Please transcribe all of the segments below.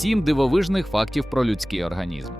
Сім дивовижних фактів про людський організм.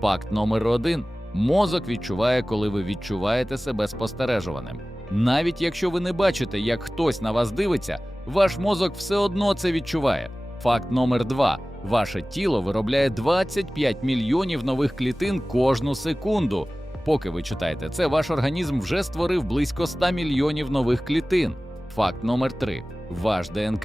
Факт номер один: мозок відчуває, коли ви відчуваєте себе спостережуваним. Навіть якщо ви не бачите, як хтось на вас дивиться, ваш мозок все одно це відчуває. Факт номер два: ваше тіло виробляє 25 мільйонів нових клітин кожну секунду. Поки ви читаєте це, ваш організм вже створив близько 100 мільйонів нових клітин. Факт номер 3. Ваш ДНК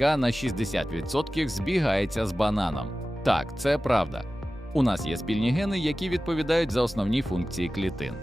на 60% збігається з бананом. Так, це правда. У нас є спільні гени, які відповідають за основні функції клітин.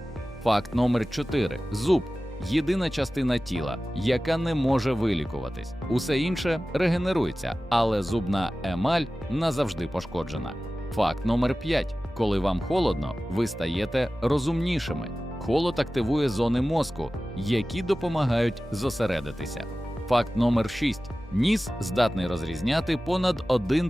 Факт номер 4. Зуб єдина частина тіла, яка не може вилікуватись. Усе інше регенерується, але зубна емаль назавжди пошкоджена. Факт номер 5. Коли вам холодно, ви стаєте розумнішими. Холод активує зони мозку, які допомагають зосередитися. Факт номер 6. Ніс здатний розрізняти понад 1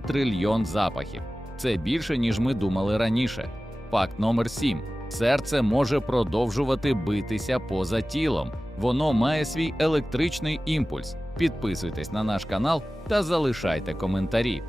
трильйон запахів. Це більше, ніж ми думали раніше. Факт номер 7. Серце може продовжувати битися поза тілом. Воно має свій електричний імпульс. Підписуйтесь на наш канал та залишайте коментарі.